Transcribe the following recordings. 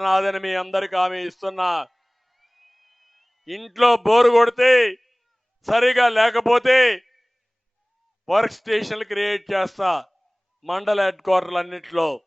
నాదని మీ అందరికి హామీ ఇస్తున్నా. ఇంట్లో బోరు కొడితే సరిగా లేకపోతే వర్క్ స్టేషన్లు క్రియేట్ చేస్తా. మండల హెడ్ క్వార్టర్లు అన్నింటిలో.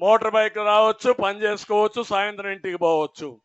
మోటార్ బైక్ రావచ్చు పని చేసుకోవచ్చు సాయంత్రం ఇంటికి పోవచ్చు.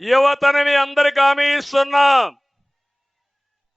యువతని మీ అందరికి హామీ ఇస్తున్నా.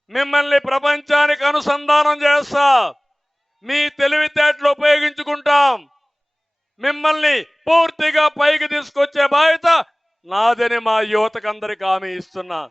మిమ్మల్ని ప్రపంచానికి అనుసంధానం చేస్తా. మీ తెలివితేటలు ఉపయోగించుకుంటాం. మిమ్మల్ని పూర్తిగా పైకి తీసుకొచ్చే బాధ్యత నాదని మా యువతకందరికి హామీ ఇస్తున్నా.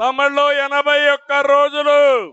తమిళ్ళో ఎనభై ఒక్క రోజులు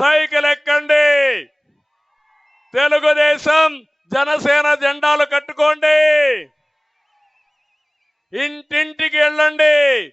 సైకిల్ ఎక్కండి. తెలుగుదేశం జనసేన జెండాలు కట్టుకోండి. ఇంటింటికి వెళ్ళండి.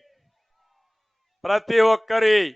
ప్రతి ఒక్కరి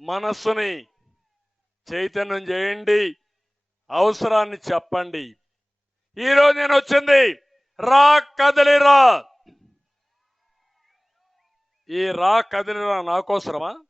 మనస్సుని చైతన్యం చేయండి. అవసరాన్ని చెప్పండి. ఈరోజు నేను వచ్చింది రా కదలిరా ఈ రా కదిలిరా నాకోసరమా?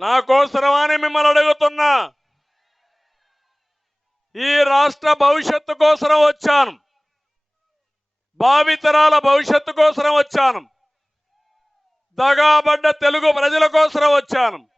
నాకోసరమా అని మిమ్మల్ని అడుగుతున్నా. ఈ రాష్ట్ర భవిష్యత్తు కోసం వచ్చాను. భావితరాల భవిష్యత్తు కోసం వచ్చాను. దగాబడ్డ తెలుగు ప్రజల కోసం వచ్చాను.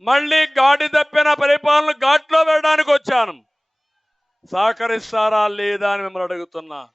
మళ్ళీ గాడి తప్పిన పరిపాలన సహకరిస్తారా లేదా అని మిమ్మల్ని అడుగుతున్నా.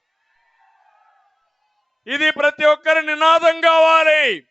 ఇది ప్రతి ఒక్కరి నినాదం కావాలి.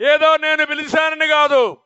ఏదో నేను పిలిచానని కాదు.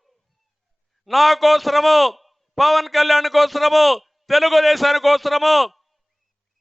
నా కోసరము పవన్ కళ్యాణ్ కోసరము తెలుగుదేశాని కోసరము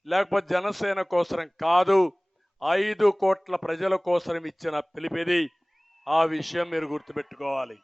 లేకపోతే జనసేన కోసరం కాదు. ఐదు కోట్ల ప్రజల కోసం ఇచ్చిన పిలిపిది. ఆ విషయం మీరు గుర్తుపెట్టుకోవాలి.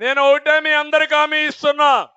నేను ఒకటే మీ అందరికి హామీ ఇస్తున్నా.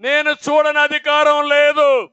నేను చూడని అధికారం లేదు.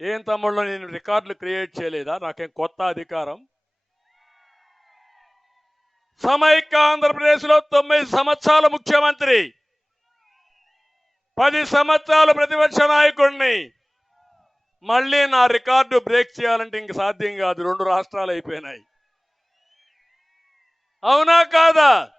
ఏం తమ్ముళ్ళు నేను రికార్డులు క్రియేట్ చేయలేదా? నాకేం కొత్త అధికారం? సమైక్య ఆంధ్రప్రదేశ్లో తొమ్మిది సంవత్సరాల ముఖ్యమంత్రి. పది సంవత్సరాలు ప్రతిపక్ష నాయకుడిని. మళ్ళీ నా రికార్డు బ్రేక్ చేయాలంటే ఇంక సాధ్యం కాదు. రెండు రాష్ట్రాలు అయిపోయినాయి. అవునా కాదా?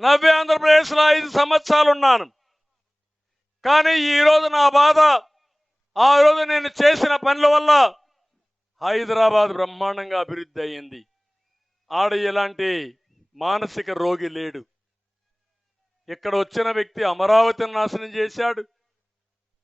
నవ్య ఆంధ్రప్రదేశ్లో ఐదు సంవత్సరాలు ఉన్నాను కానీ ఈరోజు నా బాధ ఆ రోజు నేను చేసిన పనుల వల్ల హైదరాబాద్ బ్రహ్మాండంగా అభివృద్ధి అయ్యింది. ఆడ ఎలాంటి మానసిక రోగి లేడు. ఇక్కడ వచ్చిన వ్యక్తి అమరావతిని నాశనం చేశాడు.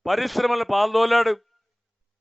పరిశ్రమలు పాల్దోలాడు.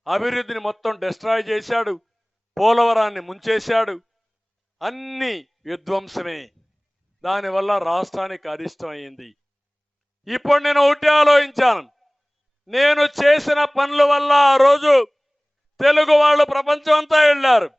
అభివృద్ధిని మొత్తం డిస్ట్రాయ్ చేశాడు. పోలవరాన్ని ముంచేశాడు. అన్ని విధ్వంసమే. దానివల్ల రాష్ట్రానికి అరిష్టం అయింది. ఇప్పుడు నేను ఒకటి ఆలోచించాను. నేను చేసిన పనుల వల్ల ఆ రోజు తెలుగు వాళ్ళు ప్రపంచం అంతా వెళ్ళారు.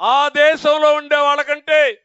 ఆ దేశంలో ఉండే వాళ్ళకంటే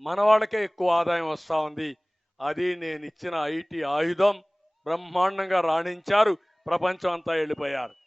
మన వాళ్ళకే ఎక్కువ ఆదాయం వస్తూ ఉంది. అది నేను ఇచ్చిన ఐటీ ఆయుధం బ్రహ్మాండంగా రాణించారు. ప్రపంచం అంతా వెళ్ళిపోయారు.